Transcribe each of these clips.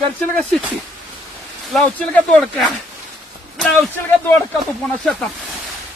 करशील का शिट्टी लावशील का दोडका? लावशील का दोडका तू पुन्हा शेतात?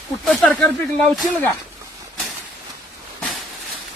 कुठलं सरकार पीक लावशील का?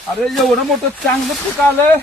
अरे एवढं मोठं चांगलं पीक आलं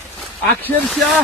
अक्षरशः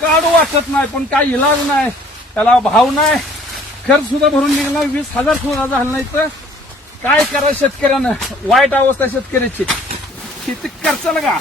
काढू वाटत नाही पण काही इलाज नाही. त्याला भाव नाही. खर्च सुद्धा भरून निघाला. वीस हजार सुद्धा झाला नाही तर काय करा शेतकऱ्यानं? वाईट अवस्था शेतकऱ्याची. शेती करचाल का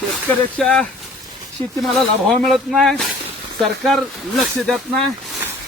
शेतकऱ्याच्या शेतीमालाला भाव मिळत नाही. सरकार लक्ष देत नाही.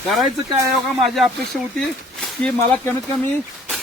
करायचं काय आहे का माझी अपेक्षा होती की मला कमीत कमी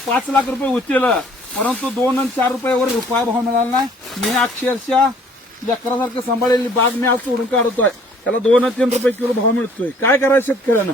पाच लाख रुपये होतील परंतु दोन आणि चार रुपयावर रुपया भाव मिळाला नाही. मी अक्षरशः लेकरासारखं सांभाळलेली बाग मी आज सोडून काढतोय. त्याला दोन आणि तीन रुपये किलो भाव मिळतोय. काय करायचं शेतकऱ्यानं?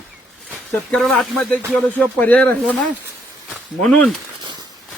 शेतकऱ्याला आत्महत्या केल्याशिवाय पर्याय राहिला नाही. म्हणून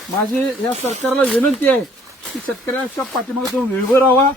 माझी या सरकारला विनंती आहे की शेतकऱ्यांच्या पाठीमागे तुम्ही निर्भर राहा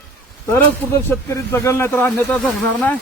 तरच कुठं शेतकरी जगल नाही तर अन्यथा जगणार नाही.